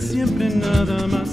siempre nada más.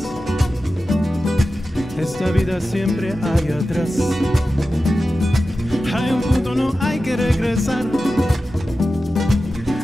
Esta vida siempre hay atrás. Hay un punto, no hay que regresar.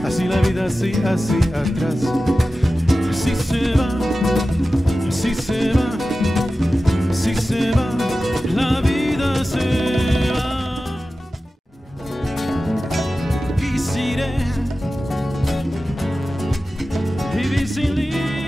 Así la vida, así, así atrás. Así se va, así se va, así se va, la vida se va. Quisiera vivir sin libertad.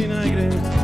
Sin aire.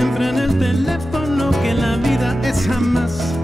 Siempre en el teléfono que la vida es jamás.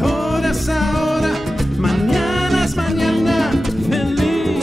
Ahora es ahora, mañana es mañana. Felicidad,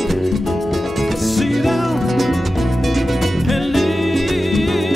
felicidad.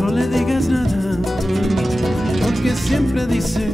No le digas nada, porque siempre dice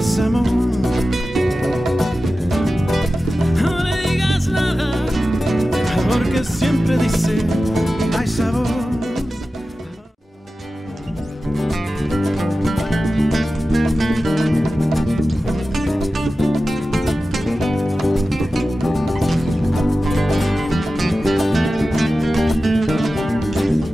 es amor. sempre dizer.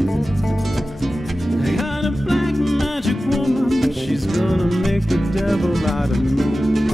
I got a black magic woman, she's gonna make the devil out of me.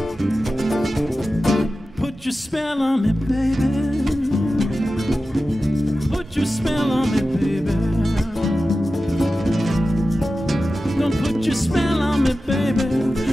Put your spell on me, baby. Put your spell on me, baby. Don't put your spell on me, baby.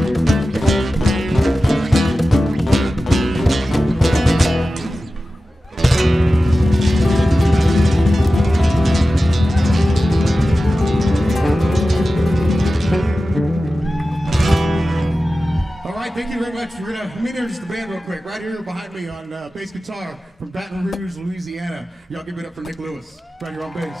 Right here behind me on uh, bass guitar from Baton Rouge, Louisiana. Y'all give it up for Nick Lewis. Right here on bass.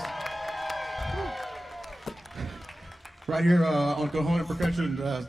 Right here uh, on cajon percussion, uh,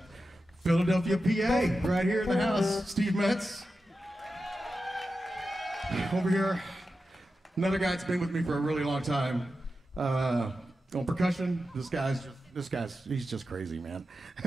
Philadelphia, PA. Right here in the house, Steve Metz. Over here, another guy that's been with me for a really long time. Uh, on percussion, this guy's this guy's he's just crazy, man.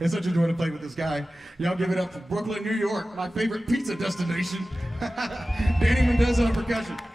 it's such a joy to play with this guy. Y'all give it up for Brooklyn, New York, my favorite pizza destination. Danny Mendoza on percussion.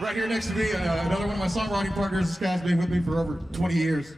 Right here next to me, uh, another one of my songwriting partners. This guy's been with me for over 20 years.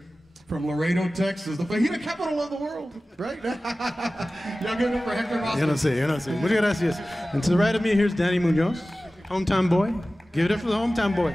From Laredo, Texas, the fajita capital of the world, right? Y'all give it up for Hector Yo Rossi. no sé, yo no sé. Muchas gracias. And to the right of me, here's Danny Munoz, hometown boy. Give it up for the hometown boy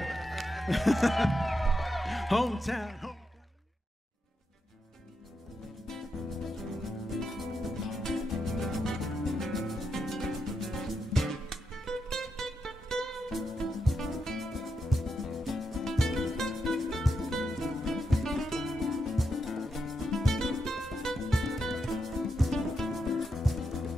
hometown.